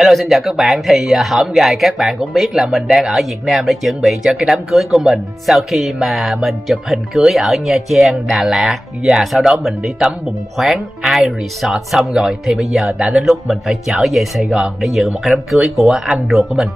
Hello xin chào các bạn. Thì à, hổm gài các bạn cũng biết là mình đang ở Việt Nam để chuẩn bị cho cái đám cưới của mình. Sau khi mà mình chụp hình cưới ở Nha Trang, Đà Lạt Và sau đó mình đi tắm bùng khoáng I Resort xong rồi Thì bây giờ đã đến lúc mình phải trở về Sài Gòn để dự một cái đám cưới của anh ruột của mình.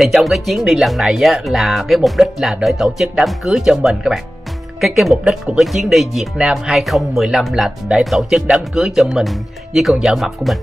Thì trong cái chuyến đi lần này á, là cái mục đích là để tổ chức đám cưới cho mình các bạn. Cái cái mục đích của cái chuyến đi Việt Nam 2015 là để tổ chức đám cưới cho mình với con vợ mập của mình.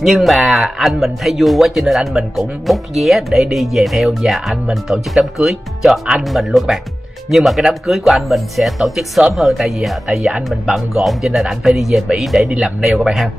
Nhưng mà anh mình thấy vui quá cho nên anh mình cũng bút vé để đi về theo và anh mình tổ chức đám cưới cho anh mình luôn các bạn. Nhưng mà cái đám cưới của anh mình sẽ tổ chức sớm hơn tại vì tại vì anh mình bận gọn cho nên anh phải đi về Mỹ để đi làm nail các bạn ha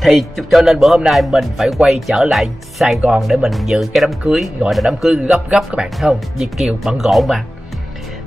thì cho nên bữa hôm nay mình phải quay trở lại Sài Gòn để mình dự cái đám cưới gọi là đám cưới gấp gấp các bạn thấy không? Việt kiều bận rộn mà.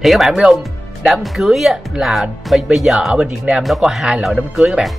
Thì các bạn biết không? Đám cưới á, là bây giờ ở bên Việt Nam nó có hai loại đám cưới các bạn.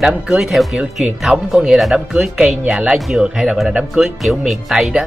Đám cưới theo kiểu truyền thống có nghĩa là đám cưới cây nhà lá dừa hay là gọi là đám cưới kiểu miền Tây đó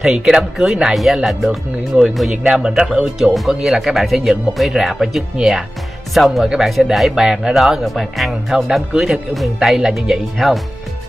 thì cái đám cưới này á, là được người người Việt Nam mình rất là ưa chuộng. Có nghĩa là các bạn sẽ dựng một cái rạp ở trước nhà. Xong rồi các bạn sẽ để bàn ở đó rồi bàn bạn ăn không? Đám cưới theo kiểu miền tây là như vậy không?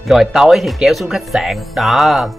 Rồi tối thì kéo xuống khách sạn đó.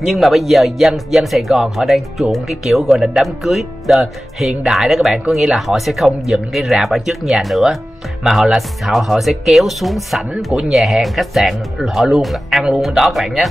Nhưng mà bây giờ dân dân Sài Gòn họ đang chuộng cái kiểu gọi là đám cưới ờ, hiện đại đó các bạn. Có nghĩa là họ sẽ không dựng cái rạp ở trước nhà nữa mà họ là họ họ sẽ kéo xuống sảnh của nhà hàng khách sạn họ luôn ăn luôn đó các bạn nhé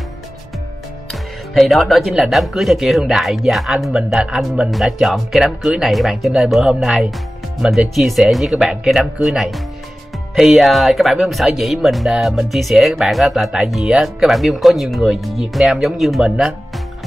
thì đó đó chính là đám cưới theo kiểu hiện đại. Và anh mình đã anh mình đã chọn cái đám cưới này các bạn. Cho nên bữa hôm nay mình sẽ chia sẻ với các bạn cái đám cưới này. Thì uh, các bạn biết không? Sở dĩ mình uh, mình chia sẻ với các bạn đó là tại vì á các bạn biết không? Có nhiều người Việt Nam giống như mình á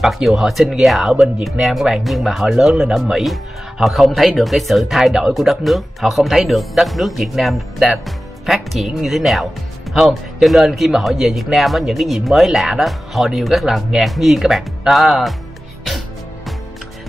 mặc dù họ sinh ra ở bên Việt Nam các bạn nhưng mà họ lớn lên ở Mỹ. Họ không thấy được cái sự thay đổi của đất nước. Họ không thấy được đất nước Việt Nam đã phát triển như thế nào không cho nên khi mà họ về Việt Nam á những cái gì mới lạ đó họ đều rất là ngạc nhiên các bạn. Đó.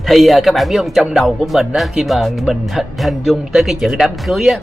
Thì à, các bạn biết không trong đầu của mình á khi mà mình hình, hình dung tới cái chữ đám cưới á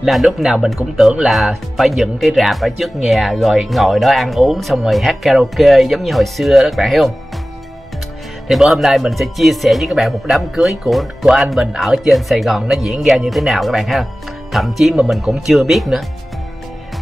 là lúc nào mình cũng tưởng là phải dựng cái rạp ở trước nhà rồi ngồi đó ăn uống xong rồi hát karaoke giống như hồi xưa đó các bạn thấy không? Thì bữa hôm nay mình sẽ chia sẻ với các bạn một đám cưới của của anh mình ở trên Sài Gòn nó diễn ra như thế nào các bạn ha. Thậm chí mà mình cũng chưa biết nữa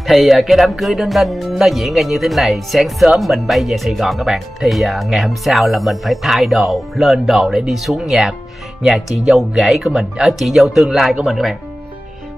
thì à, cái đám cưới đó nó nó diễn ra như thế này. Sáng sớm mình bay về Sài Gòn các bạn. Thì à, ngày hôm sau là mình phải thay đồ lên đồ để đi xuống nhà nhà chị dâu rể của mình ở chị dâu tương lai của mình các bạn.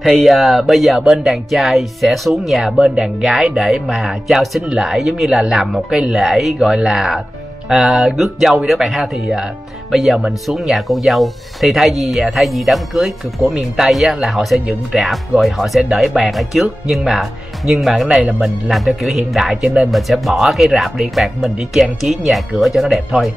Thì uh, bây giờ bên đàn trai sẽ xuống nhà bên đàn gái để mà trao xính lễ giống như là làm một cái lễ gọi là à, rước dâu vậy đó bạn ha thì à, bây giờ mình xuống nhà cô dâu. Thì thay vì à, thay vì đám cưới của miền tây á, là họ sẽ dựng rạp rồi họ sẽ để bàn ở trước. Nhưng mà nhưng mà cái này là mình làm theo kiểu hiện đại cho nên mình sẽ bỏ cái rạp đi các bạn mình đi trang trí nhà cửa cho nó đẹp thôi.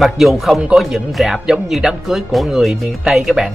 Mặc dù không có dựng rạp giống như đám cưới của người miền tây các bạn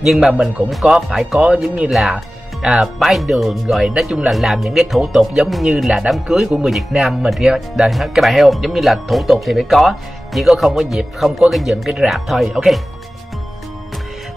nhưng mà mình cũng có phải có giống như là à, bay đường rồi nói chung là làm những cái thủ tục giống như là đám cưới của người Việt Nam mình đây các bạn thấy không? Giống như là thủ tục thì phải có chỉ có không có dịp không có cái dựng cái rạp thôi. Ok.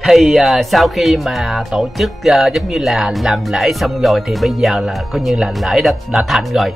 Thì à, sau khi mà tổ chức à, giống như là làm lễ xong rồi thì bây giờ là coi như là lễ đã đã thành rồi.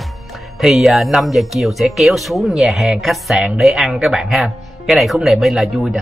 Thì à, 5 giờ chiều sẽ kéo xuống nhà hàng khách sạn để ăn các bạn ha. Cái này khúc này mới là vui nè.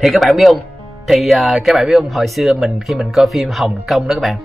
Thì các bạn biết không? Thì à, các bạn biết không? Hồi xưa mình khi mình coi phim Hồng Kông đó các bạn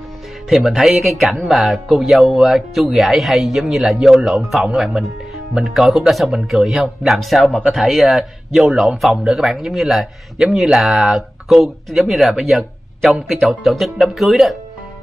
thì mình thấy cái cảnh mà cô dâu à, chú rể hay giống như là vô lộn phòng các bạn mình mình coi khúc đó xong mình cười không? Làm sao mà có thể uh, vô lộn phòng được các bạn? Giống như là giống như là cô giống như là bây giờ trong cái chỗ tổ chức đám cưới đó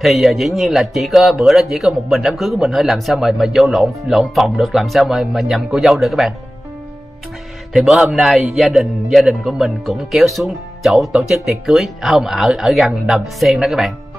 thì uh, dĩ nhiên là chỉ có bữa đó chỉ có một mình đám cưới của mình thôi làm sao mà mà vô lộn lộn phòng được? Làm sao mà mà nhầm cô dâu được các bạn? Thì bữa hôm nay gia đình gia đình của mình cũng kéo xuống chỗ tổ chức tiệc cưới không ở ở gần đầm sen đó các bạn.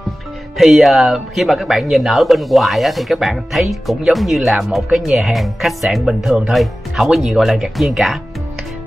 Thì uh, khi mà các bạn nhìn ở bên ngoài á, thì các bạn thấy cũng giống như là một cái nhà hàng khách sạn bình thường thôi không có gì gọi là ngạc nhiên cả.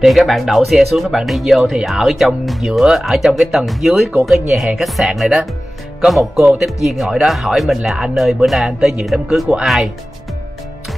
Thì các bạn đậu xe xuống các bạn đi vô thì ở trong giữa ở trong cái tầng dưới của cái nhà hàng khách sạn này đó có một cô tiếp viên ngồi đó hỏi mình là anh ơi bữa nay anh tới dự đám cưới của ai?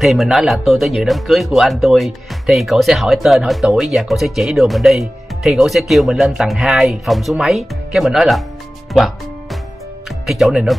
Thì mình nói là tôi tới dự đám cưới của anh tôi. Thì cổ sẽ hỏi tên hỏi tuổi và cổ sẽ chỉ đường mình đi thì cổ sẽ kêu mình lên tầng 2 phòng số mấy. Cái mình nói là, wow, cái chỗ này nó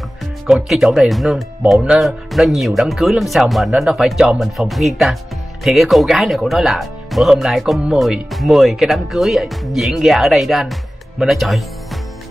còn cái chỗ này nó, bộ nó nó nhiều đám cưới lắm, sao mà nó nó phải cho mình phòng riêng ta? Thì cái cô gái này cũng nói là, bữa hôm nay có 10 10 cái đám cưới diễn ra ở đây đó anh. Mình nói, trời,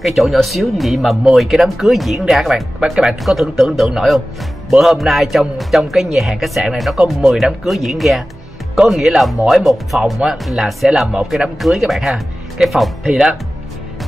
cái chỗ nhỏ xíu như vậy mà 10 cái đám cưới diễn ra, các bạn các bạn có tưởng tưởng tượng nổi không? Bữa hôm nay trong trong cái nhà hàng khách sạn này nó có 10 đám cưới diễn ra có nghĩa là mỗi một phòng á, là sẽ là một cái đám cưới các bạn ha. Cái phòng thì đó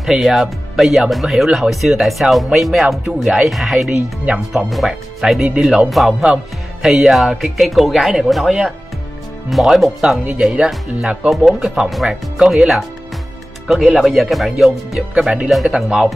thì uh, bây giờ mình mới hiểu là hồi xưa tại sao mấy mấy ông chú rể hay đi nhầm phòng các bạn. Tại đi đi lộn phòng phải không? Thì uh, cái cái cô gái này có nói á mỗi một tầng như vậy đó là có bốn cái phòng các bạn. Có nghĩa là có nghĩa là bây giờ các bạn vô các bạn đi lên cái tầng 1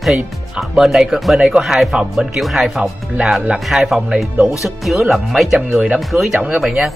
thì ở bên đây có bên đây có hai phòng bên kiểu hai phòng là là hai phòng này đủ sức chứa là mấy trăm người đám cưới trọng các bạn nha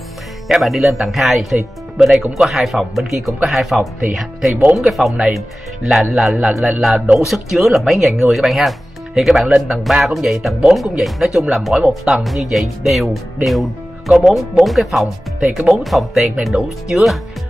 các bạn đi lên tầng 2 thì bên đây cũng có hai phòng bên kia cũng có hai phòng. Thì thì bốn cái phòng này là là là là, là đủ sức chứa là mấy ngàn người các bạn ha. Thì các bạn lên tầng 3 cũng vậy tầng 4 cũng vậy. Nói chung là mỗi một tầng như vậy đều đều có bốn bốn cái phòng. Thì cái bốn phòng tiền này đủ chứa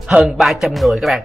hơn 300 người các bạn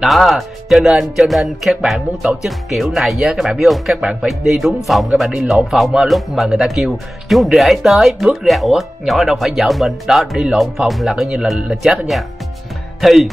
đó, cho nên cho nên các bạn muốn tổ chức kiểu này á, các bạn biết không? Các bạn phải đi đúng phòng, các bạn đi lộn phòng á, lúc mà người ta kêu chú rể tới, bước ra, ủa, nhỏ đâu phải vợ mình? Đó, đi lộn phòng là coi như là là chết đó nha. Thì,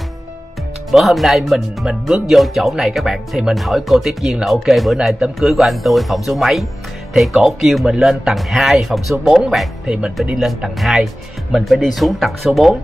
bữa hôm nay mình mình bước vô chỗ này các bạn, thì mình hỏi cô tiếp viên là, ok, bữa nay đám cưới của anh tôi phòng số mấy? Thì cổ kêu mình lên tầng 2 phòng số 4 bạn, thì mình phải đi lên tầng 2 mình phải đi xuống tầng số 4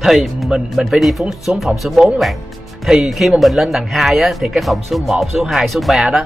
thì mình mình phải đi xuống xuống phòng số 4 bạn thì khi mà mình lên tầng 2 á thì cái phòng số 1, số 2, số 3 đó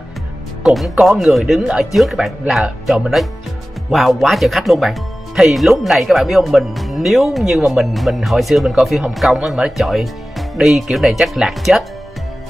cũng có người đứng ở trước các bạn. Là trời mình nói wow quá trời khách luôn bạn. Thì lúc này các bạn biết không mình nếu như mà mình mình hồi xưa mình coi phim Hồng Kông á mà nó trời đi kiểu này chắc lạc chết.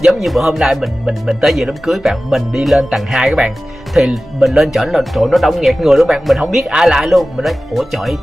Giống như bữa hôm nay mình mình mình tới dự đám cưới bạn mình đi lên tầng 2 các bạn thì mình lên chỗ là chỗ nó đông nghẹt người luôn bạn. Mình không biết ai là ai luôn. Mình nói ủa trời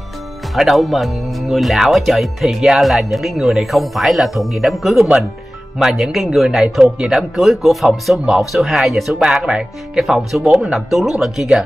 ở đâu mà người lão á trời. Thì ra là những cái người này không phải là thuộc về đám cưới của mình mà những cái người này thuộc về đám cưới của phòng số 1, số 2 và số 3 các bạn. Cái phòng số 4 nó nằm tu lút lần kia kìa.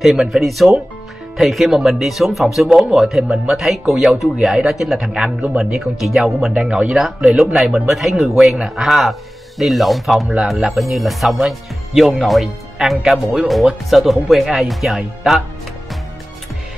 Thì mình phải đi xuống. Thì khi mà mình đi xuống phòng số 4 rồi thì mình mới thấy cô dâu chú rể đó chính là thằng anh của mình với con chị dâu của mình đang ngồi dưới đó. Thì lúc này mình mới thấy người quen nè. À đi lộn phòng là là coi như là xong ấy. Vô ngồi ăn cả buổi. Ủa sao tôi không quen ai vậy trời? Đó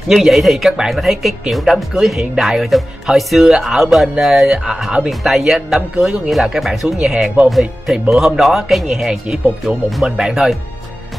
như vậy thì các bạn đã thấy cái kiểu đám cưới hiện đại rồi không hồi xưa ở bên ờ, ở ở miền tây á, đám cưới có nghĩa là các bạn xuống nhà hàng, phải không? Thì thì bữa hôm đó cái nhà hàng chỉ phục vụ một mình bạn thôi.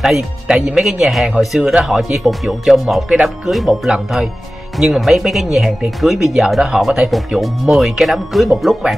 Tại vì tại vì mấy cái nhà hàng hồi xưa đó họ chỉ phục vụ cho một cái đám cưới một lần thôi. Nhưng mà mấy mấy cái nhà hàng tiệc cưới bây giờ đó họ có thể phục vụ 10 cái đám cưới một lúc bạn.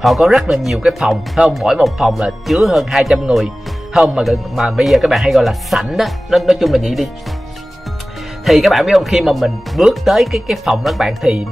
Họ có rất là nhiều cái phòng không? Mỗi một phòng là chứa hơn 200 người. Không, mà mà bây giờ các bạn hay gọi là sảnh đó, nó, nói chung là vậy đi thì các bạn biết không khi mà mình bước tới cái cái phòng đó các bạn thì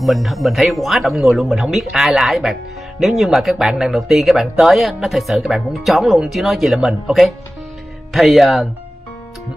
mình mình thấy quá đông người luôn mình không biết ai là ai các bạn. Nếu như mà các bạn lần đầu tiên các bạn tới á nó thật sự các bạn cũng chón luôn chứ nói gì là mình ok? Thì uh,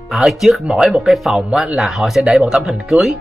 ở trước mỗi một cái phòng á là họ sẽ để một tấm hình cưới.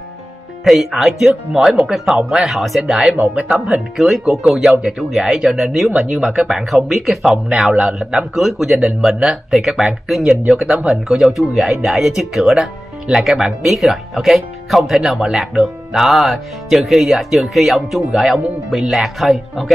Thì ở trước mỗi một cái phòng á họ sẽ để một cái tấm hình cưới của cô dâu và chú rể. Cho nên nếu mà như mà các bạn không biết cái phòng nào là đám cưới của gia đình mình á thì các bạn cứ nhìn vô cái tấm hình cô dâu chú rể để ở trước cửa đó là các bạn biết rồi, ok? Không thể nào mà lạc được. Đó, trừ khi trừ khi ông chú gửi, ông muốn bị lạc thôi, ok?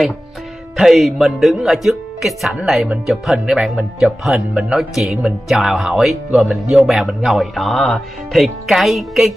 Thì mình đứng ở trước cái sảnh này, mình chụp hình các bạn, mình chụp hình, mình nói chuyện, mình chào hỏi, rồi mình vô bàn mình ngồi, đó. Thì cái cái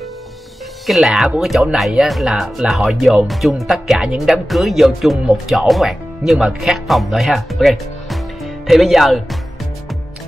cái lạ của cái chỗ này á, là là họ dồn chung tất cả những đám cưới vô chung một chỗ các bạn, nhưng mà khác phòng thôi ha, ok? Thì bây giờ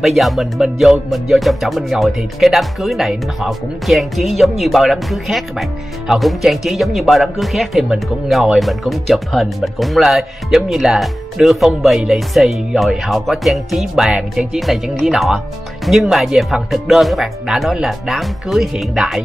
bây giờ mình mình vô mình vô trong chỗ mình ngồi thì cái đám cưới này họ cũng trang trí giống như bao đám cưới khác các bạn. Họ cũng trang trí giống như bao đám cưới khác thì mình cũng ngồi, mình cũng chụp hình, mình cũng là giống như là đưa phong bì lì xì, rồi họ có trang trí bàn, trang trí này, trang trí nọ. Nhưng mà về phần thực đơn các bạn, đã nói là đám cưới hiện đại,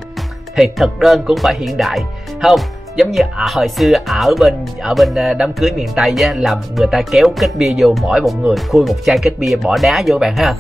thì thực đơn cũng phải hiện đại. Không giống như ở hồi xưa ở bên ở bên ờ, đám cưới miền tây á làm người ta kéo kết bia vô mỗi một người khui một chai kết bia bỏ đá vô bạn ha.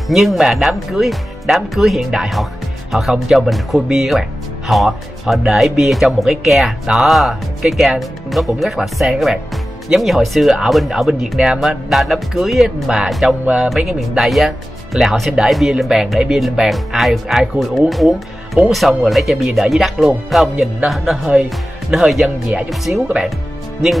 Nhưng mà đám cưới đám cưới hiện đại họ họ không cho mình khui bia các bạn. Họ họ để bia trong một cái ca đó cái ca nó cũng rất là sang các bạn. Giống như hồi xưa ở bên ở bên Việt Nam á đám cưới á, mà trong uh, mấy cái miền Tây á là họ sẽ để bia lên bàn để bia lên bàn ai ai khui uống uống uống xong rồi lấy chai bia để dưới đất luôn phải không? Nhìn nó nó hơi nó hơi dân dã chút xíu các bạn. Nhưng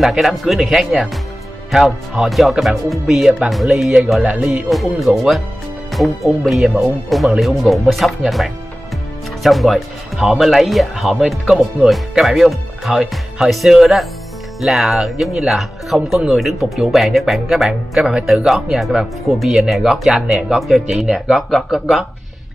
mà cái đám cưới này khác nha. Không, họ cho các bạn uống bia bằng ly, gọi là ly uống rượu á. Uống uống bia mà uống uống bằng ly uống rượu mới sốc nha các bạn. Xong rồi, họ mới lấy họ mới, có một người, các bạn biết không? Hồi hồi xưa đó là giống như là không có người đứng phục vụ bàn các bạn. Các bạn các bạn phải tự gót nha, các bạn. Khu bia nè, gót cho anh nè, gót cho chị nè, gót gót gót gót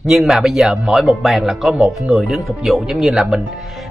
nhưng mà bây giờ mỗi một bàn là có một người đứng phục vụ giống như là mình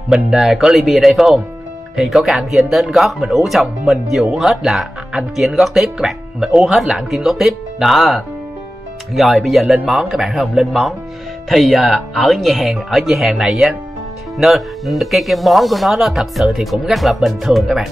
mình uh, có ly bia đây phải không? Thì có cái anh kia anh đến gót mình uống xong mình vừa uống hết là anh kia anh gót tiếp các bạn. Mình uống hết là anh kia gót tiếp. Đó. Rồi bây giờ lên món các bạn thấy không? Lên món. Thì uh, ở nhà hàng ở nhà hàng này á nó cái cái món của nó nó thật sự thì cũng rất là bình thường các bạn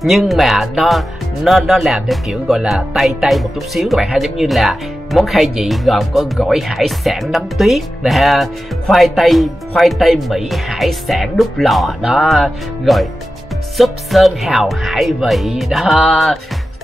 nhưng mà nó nó nó làm theo kiểu gọi là tay tay một chút xíu các bạn ha giống như là món khai vị gồm có gỏi hải sản nấm tuyết nè ha khoai tây khoai tây mỹ hải sản đúc lò đó rồi súp sơn hào hải vị đó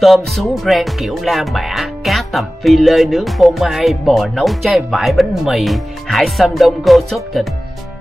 tôm sú rang kiểu La Mã, cá tầm phi lê nướng phô mai, bò nấu chai vải bánh mì, hải sâm đông cô sốt thịt,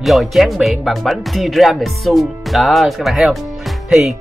rồi chán miệng bằng bánh tiramisu. Đó, các bạn thấy không? Thì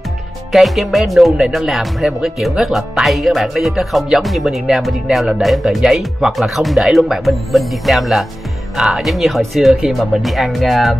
cái cái menu này nó làm theo một cái kiểu rất là tay các bạn. Nó không giống như bên Việt Nam. Bên Việt Nam là để tờ giấy hoặc là không để luôn bạn. Bên bên Việt Nam là à, giống như hồi xưa khi mà mình đi ăn à,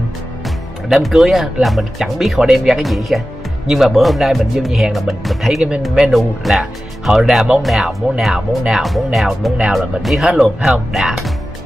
đám cưới á, là mình chẳng biết họ đem ra cái gì cả nhưng mà bữa hôm nay mình vô nhà hàng là mình mình thấy cái menu là họ ra món nào món nào món nào món nào món nào là mình biết hết luôn phải không? Đã.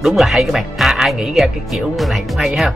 Đúng là hay các bạn. Ai ai nghĩ ra cái kiểu này cũng hay ha.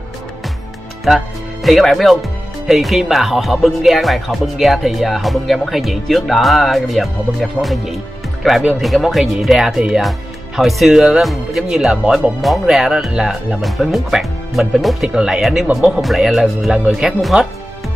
Đó. Thì các bạn biết không? Thì khi mà họ họ bưng ra các bạn họ bưng ra thì uh, họ bưng ra món khai vị trước. Đó bây giờ họ bưng ra món khai vị. Các bạn biết không? Thì cái món khai vị ra thì uh, hồi xưa đó giống như là mỗi một món ra đó là là mình phải múc các bạn. Mình phải múc thiệt là lẹ nếu mà múc không lẹ là là người khác múc hết.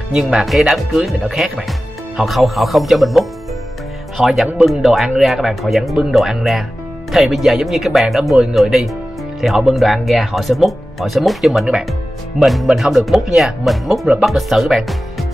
Nhưng mà cái đám cưới này nó khác các bạn. Họ không họ không cho mình múc. Họ vẫn bưng đồ ăn ra các bạn họ vẫn bưng đồ ăn ra. Thì bây giờ giống như cái bàn đó 10 người đi thì họ bưng đồ ăn ra họ sẽ múc họ sẽ múc cho mình các bạn. Mình mình không được múc nha. Mình múc là bắt lịch sự các bạn.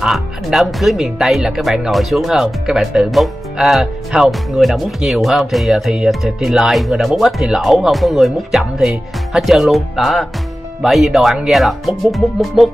À, đám cưới miền tây là các bạn ngồi xuống không? Các bạn tự múc. À, không người nào múc nhiều không? Thì thì thì, thì lời người nào múc ít thì lỗ. Không có người múc chậm thì hết trơn luôn. Đó. Bởi vì đồ ăn ra là múc múc múc múc múc.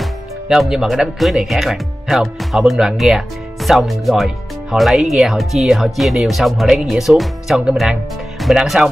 Không? Nhưng mà cái đám cưới này khác các bạn. Thấy không? Họ bưng đồ ăn ra xong rồi họ lấy ra họ chia họ chia đều xong họ lấy cái dĩa xuống xong cái mình ăn. Mình ăn xong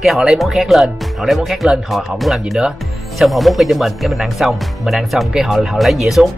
cái họ lấy món khác lên họ lấy món khác lên họ họ muốn làm gì nữa. Xong họ múc cái cho mình cái mình ăn xong mình ăn xong cái họ họ lấy dĩa xuống.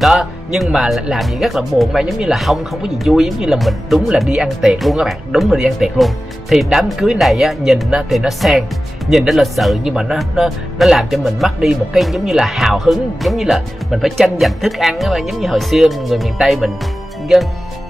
Đó nhưng mà làm gì rất là buồn mà giống như là không không có gì vui giống như là mình đúng là đi ăn tiệc luôn các bạn đúng là đi ăn tiệc luôn. Thì đám cưới này á nhìn á, thì nó sang nhìn nó lịch sự nhưng mà nó nó nó làm cho mình mất đi một cái giống như là hào hứng giống như là mình phải tranh giành thức ăn các bạn. Giống như hồi xưa người miền tây mình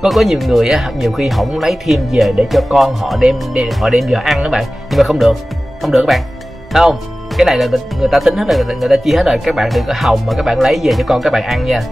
có có nhiều người á nhiều khi họ muốn lấy thêm về để cho con họ đem, đem họ đem giờ ăn các bạn. Nhưng mà không được không được các bạn. Thấy không? Cái này là người, người ta tính hết rồi người ta chia hết rồi. Các bạn đừng có hồng mà các bạn lấy về cho con các bạn ăn nha.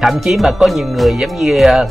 Thậm chí mà có nhiều người giống như ờ,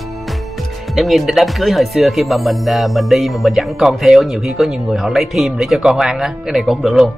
giống như đám cưới hồi xưa khi mà mình ờ, mình đi mà mình dẫn con theo nhiều khi có nhiều người họ lấy thêm để cho con ăn á. Cái này cũng không được luôn.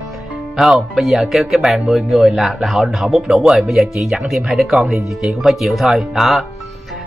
Không? Bây giờ cái cái bàn 10 người là là họ họ bút đủ rồi. Bây giờ chị dẫn thêm hai đứa con thì chị cũng phải chịu thôi. Đó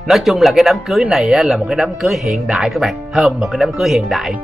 nói chung là cái đám cưới này á, là một cái đám cưới hiện đại các bạn. Hơn một cái đám cưới hiện đại.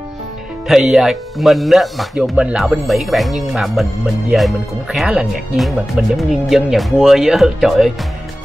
Thì à, mình á mặc dù mình là ở bên mỹ các bạn nhưng mà mình mình về mình cũng khá là ngạc nhiên mà mình giống như dân nhà quê á. Trời ơi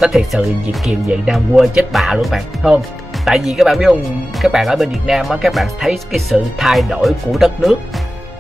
nó thiệt sự việt kiều vậy nam quê chết bà luôn các bạn không? Tại vì các bạn biết không các bạn ở bên việt nam á các bạn thấy cái sự thay đổi của đất nước.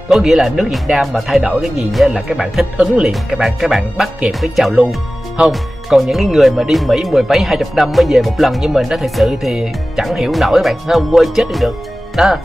Có nghĩa là nước việt nam mà thay đổi cái gì á là các bạn thích ứng liền các bạn các bạn bắt kịp cái trào lưu không? Còn những cái người mà đi mỹ mười mấy, hai chục năm mới về một lần như mình đó thật sự thì chẳng hiểu nổi các bạn. Không? Quên chết đi được. Đó.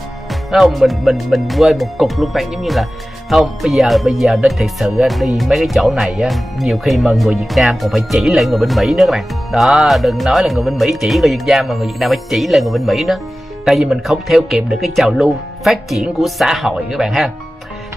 Không? Mình mình mình quên một cục luôn bạn. Giống như là không? Bây giờ bây giờ đó thật sự đi mấy cái chỗ này nhiều khi mà người Việt Nam còn phải chỉ lại người bên Mỹ nữa các bạn. Đó, đừng nói là người bên Mỹ chỉ người Việt Nam mà người Việt Nam phải chỉ lại người bên Mỹ nữa. Tại vì mình không theo kịp được cái trào lưu phát triển của xã hội các bạn ha.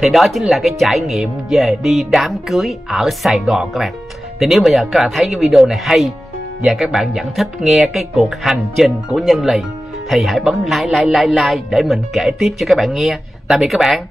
Thì đó chính là cái trải nghiệm về đi đám cưới ở Sài Gòn các bạn thì nếu bây giờ các bạn thấy cái video này hay và các bạn vẫn thích nghe cái cuộc hành trình của nhân lì, thì hãy bấm like like like like để mình kể tiếp cho các bạn nghe. Tạm biệt các bạn.